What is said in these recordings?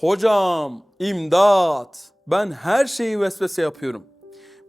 Hocam, imdat. Ben her şeyi vesvese yapıyorum.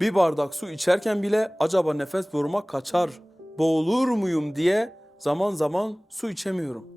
Bir bardak su içerken bile acaba nefes boruma kaçar, boğulur muyum diye zaman zaman su içemiyorum.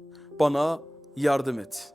Bana yardım et.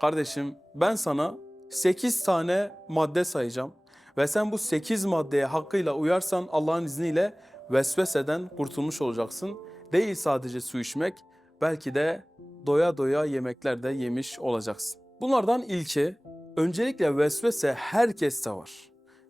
Kardeşim ben sana 8 tane madde sayacağım ve sen bu 8 maddeye hakkıyla uyarsan Allah'ın izniyle vesveseden kurtulmuş olacaksın. Değil sadece su içmek, belki de doya doya yemekler de yemiş olacaksın. Bunlardan ilki öncelikle vesvese herkeste var.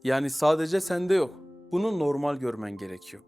Yani sadece sende yok. Bunu normal görmen gerekiyor.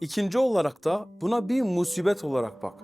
İkinci olarak da buna bir musibet olarak bak.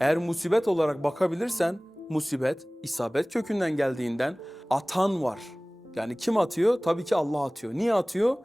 Eğer musibet olarak bakabilirsen musibet isabet kökünden geldiğinden atan var. Yani kim atıyor? Tabii ki Allah atıyor. Niye atıyor?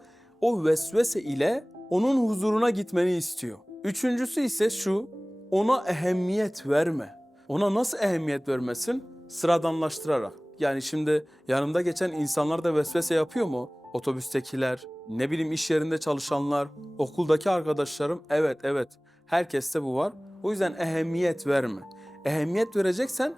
O vesvese ile onun huzuruna gitmeni istiyor. Üçüncüsü ise şu, ona ehemmiyet verme. Ona nasıl ehemmiyet vermesin? Sıradanlaştırarak. Yani şimdi yanımda geçen insanlar da vesvese yapıyor mu? Otobüstekiler, ne bileyim iş yerinde çalışanlar, okuldaki arkadaşlarım. Evet evet herkeste bu var. O yüzden ehemmiyet verme. Ehemmiyet vereceksen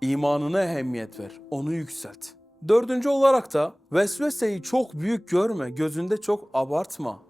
imanına ehemmiyet ver. Onu yükselt. Dördüncü olarak da vesveseyi çok büyük görme, gözünde çok abartma.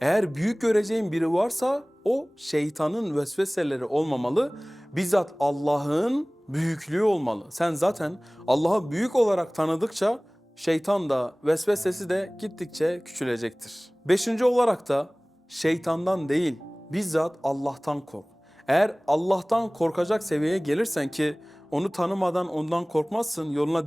Eğer büyük göreceğin biri varsa o şeytanın vesveseleri olmamalı. Bizzat Allah'ın büyüklüğü olmalı. Sen zaten Allah'ı büyük olarak tanıdıkça şeytan da vesvesesi de gittikçe küçülecektir. Beşinci olarak da şeytandan değil bizzat Allah'tan kork. Eğer Allah'tan korkacak seviyeye gelirsen ki onu tanımadan ondan korkmazsın, yoluna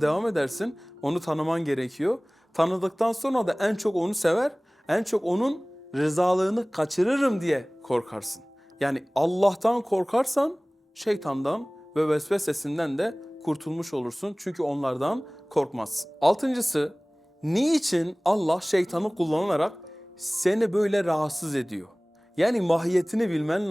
devam edersin. Onu tanıman gerekiyor. Tanıdıktan sonra da en çok onu sever, en çok onun rızalığını kaçırırım diye korkarsın. Yani Allah'tan korkarsan şeytandan ve vesvesesinden de kurtulmuş olursun. Çünkü onlardan korkmazsın. Altıncısı, niçin Allah şeytanı kullanarak seni böyle rahatsız ediyor? Yani mahiyetini bilmen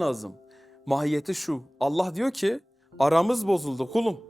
lazım. Mahiyeti şu, Allah diyor ki aramız bozuldu kulum.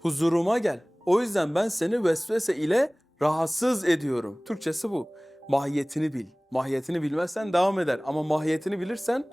Huzuruma gel. O yüzden ben seni vesvese ile rahatsız ediyorum. Türkçesi bu. Mahiyetini bil. Mahiyetini bilmezsen devam eder. Ama mahiyetini bilirsen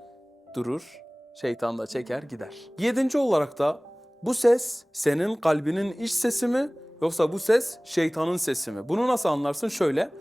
durur. Şeytan da çeker gider. Yedinci olarak da bu ses senin kalbinin iç sesi mi yoksa bu ses şeytanın sesi mi? Bunu nasıl anlarsın? Şöyle.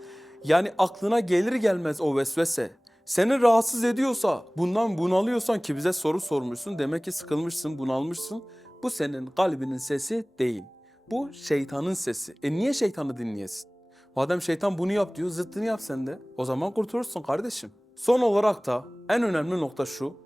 Yani aklına gelir gelmez o vesvese seni rahatsız ediyorsa, bundan bunalıyorsan ki bize soru sormuşsun. Demek ki sıkılmışsın, bunalmışsın. Bu senin kalbinin sesi değil. Bu şeytanın sesi. E niye şeytanı dinleyesin? Madem şeytan bunu yap diyor, zıttını yap sen de. O zaman kurtulursun kardeşim. Son olarak da en önemli nokta şu.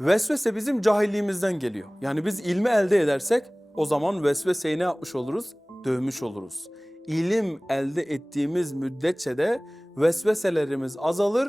Vesvese bizim cahilliğimizden geliyor. Yani biz ilmi elde edersek o zaman vesveseyi ne yapmış oluruz? Dövmüş oluruz. İlim elde ettiğimiz müddetçe de vesveselerimiz azalır,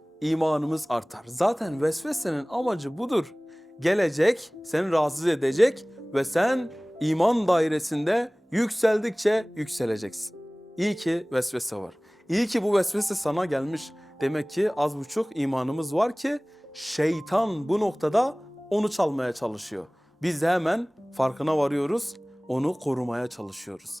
imanımız artar. Zaten vesvesenin amacı budur. Gelecek, seni rahatsız edecek ve sen iman dairesinde yükseldikçe yükseleceksin. İyi ki vesvese var. İyi ki bu vesvese sana gelmiş. Demek ki az buçuk imanımız var ki şeytan bu noktada onu çalmaya çalışıyor. Biz de hemen farkına varıyoruz, onu korumaya çalışıyoruz.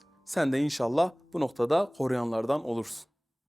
Sen de inşallah bu noktada koruyanlardan olursun.